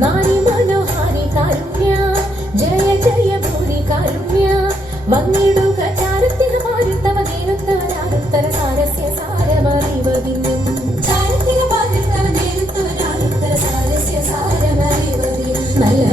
നാരി മനോഹാരി കാരുണ്യ ജയ ജയ ഭൂരി കാരുണ്യ വന്നിടുക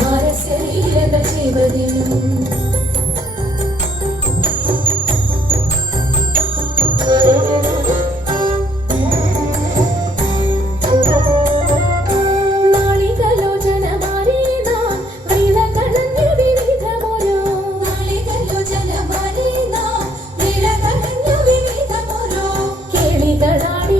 മാരസ്യ ലീലകൾ ചെയ്വതിനും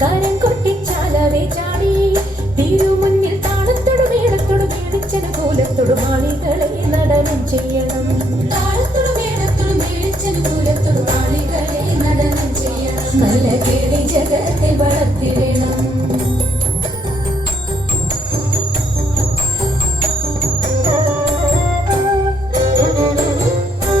Karen.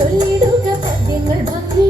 ചൊല്ലിടുക പദ്യങ്ങൾ ഭംഗി.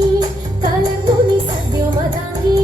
കലർന്നു നീ സദ്യമതാങ്കി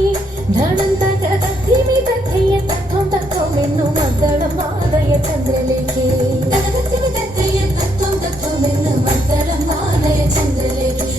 ധനം തക തത്തിമി തത്തയ്യ തത്വം തത്വം എന്നു മദ്ദളം മാതയ ചന്ദ്രലേക്ക്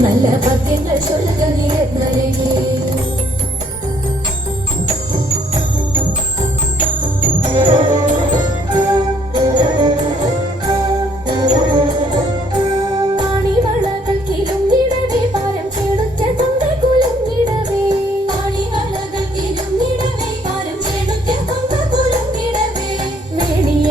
നല്ല പദ്യങ്ങൾ ചൊല്ലുക നിരത്നലേക്ക് പാണിവളകൾ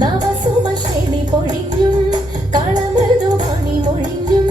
നവസുമശ്രേണി പൊഴിഞ്ഞും കളമൃദുവാണി മൊഴിഞ്ഞും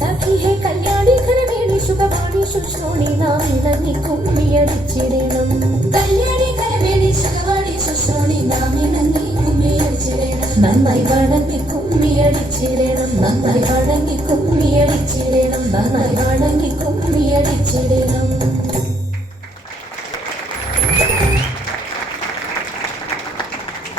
സഖിഹെ കല്യാണി ഖരവേണി ശുഭവാണി ശുശ്രോണി നാം ഇണങ്ങി കുമ്മിയടിച്ചിടണം. കല്യാണി കരവേണി ശുഗവാണി ശുശ്രോണി നാം ഇണങ്ങി കുമ്മിയടിച്ചിടണം. നന്നായി വണങ്ങി കുമ്മിയടിച്ചിടണം. നന്നായി വണങ്ങി കുമ്മിയടിച്ചിടണം. നന്നായി വണങ്ങി കുമ്മിയടിച്ചിടണം.